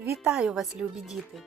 Вітаю вас, любі діти!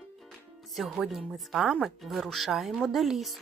Сьогодні ми з вами вирушаємо до лісу.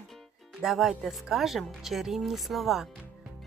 Давайте скажемо чарівні слова.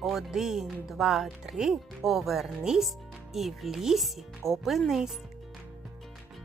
Один, два, три, повернись і в лісі опинись.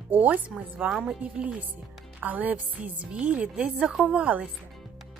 Ось ми з вами і в лісі, але всі звірі десь заховалися.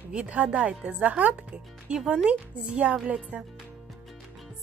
Відгадайте загадки, і вони з'являться.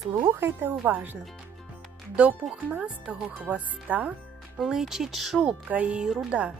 Слухайте уважно. До пухнастого хвоста личить шубка її руда.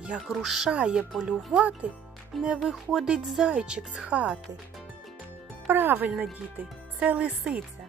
Як рушає полювати, не виходить зайчик з хати. Правильно, діти, це лисиця.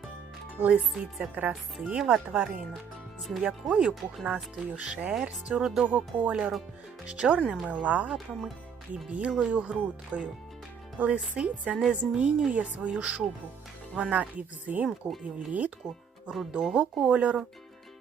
Лисиця красива тварина з м'якою пухнастою шерстю рудого кольору, з чорними лапами і білою грудкою. Лисиця не змінює свою шубу. Вона і взимку, і влітку рудого кольору.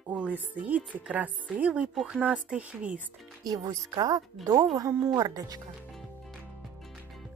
У лисиці красивий пухнастий хвіст і вузька довга мордочка.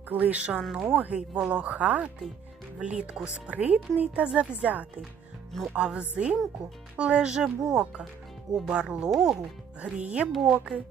Клишоногий, волохатий, влітку спритний та завзятий. Ну а взимку леже бока, у барлогу гріє боки.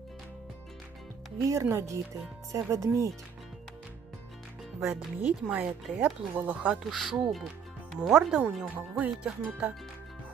Вірно, діти, це ведмідь. Ведмідь має теплу волохату шубу, морда у нього витягнута.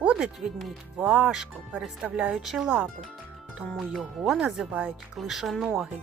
Ходить відмідь важко, переставляючи лапи, тому його називають клишоногий.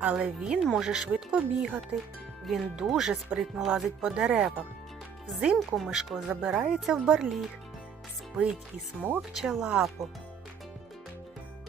Але він може швидко бігати, він дуже спритно лазить по деревах. Взимку Мишко забирається в барліг, спить і смокче лапу.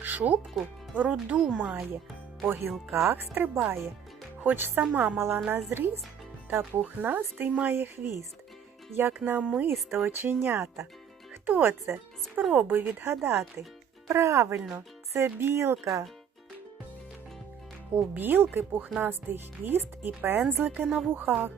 Шубку руду має, по гілках стрибає, хоч сама мала на зріст, та пухнастий має хвіст, як намисто оченята. Хто це? Спробуй відгадати. Правильно, це білка. У білки пухнастий хвіст і пензлики на вухах.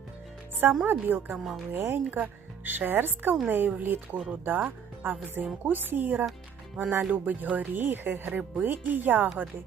Сама білка маленька, шерстка в неї влітку руда, а взимку сіра. Вона любить горіхи, гриби і ягоди.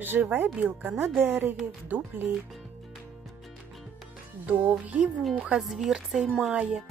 Живе білка на дереві, в дуплі. Довгі вуха звір цей має,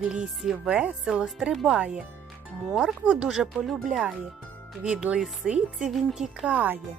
в лісі весело стрибає, моркву дуже полюбляє, від лисиці він тікає.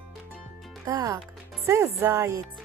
Так, це заєць.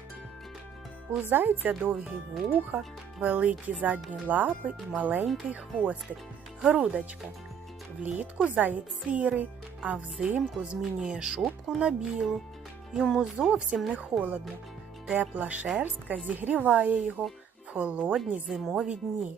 У зайця довгі вуха, великі задні лапи і маленький хвостик, грудочка. Влітку заєць сірий, а взимку змінює шубку на білу. Йому зовсім не холодно. Тепла шерстка зігріває його в холодні зимові дні.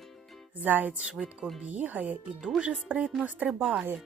Заєць швидко бігає і дуже спритно стрибає.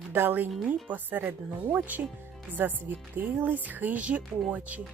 Вдалині посеред ночі засвітились хижі очі.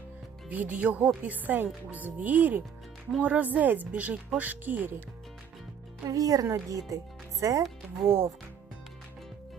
Від його пісень у звірів морозець біжить по шкірі. Вірно, діти, це вовк.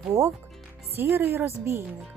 Вовк сірий розбійник.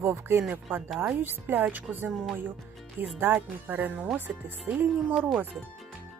Вовки не впадають в сплячку зимою і здатні переносити сильні морози.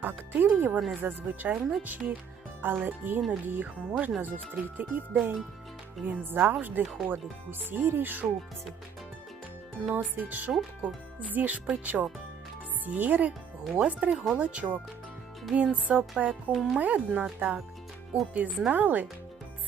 Активні вони зазвичай вночі, але іноді їх можна зустріти і вдень. Він завжди ходить у сірій шубці. Носить шубку зі шпичок, сірих гострих голочок. Він сопе кумедно так. Упізнали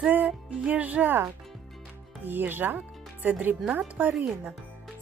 це їжак. Їжак це дрібна тварина.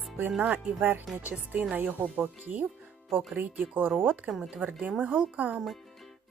Спина і верхня частина його боків покриті короткими твердими голками.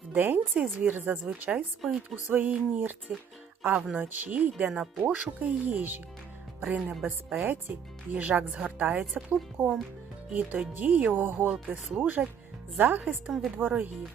Вдень цей звір зазвичай спить у своїй нірці, а вночі йде на пошуки їжі. При небезпеці їжак згортається клубком, і тоді його голки служать захистом від ворогів.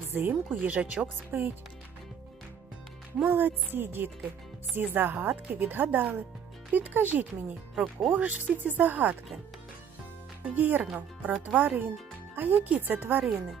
Взимку їжачок спить. Молодці, дітки, всі загадки відгадали. Підкажіть мені, про кого ж всі ці загадки? Вірно, про тварин. А які це тварини?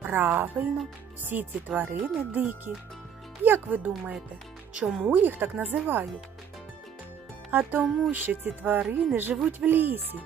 Правильно, всі ці тварини дикі. Як ви думаєте, чому їх так називають? А тому, що ці тварини живуть в лісі,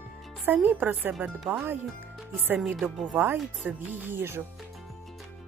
самі про себе дбають і самі добувають собі їжу.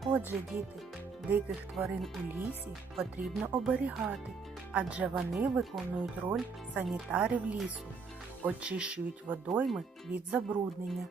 Отже, діти, диких тварин у лісі потрібно оберігати, адже вони виконують роль санітарів лісу, очищують водойми від забруднення,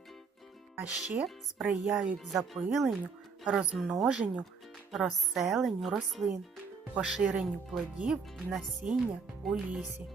а ще сприяють запиленню, розмноженню, розселенню рослин, поширенню плодів і насіння у лісі.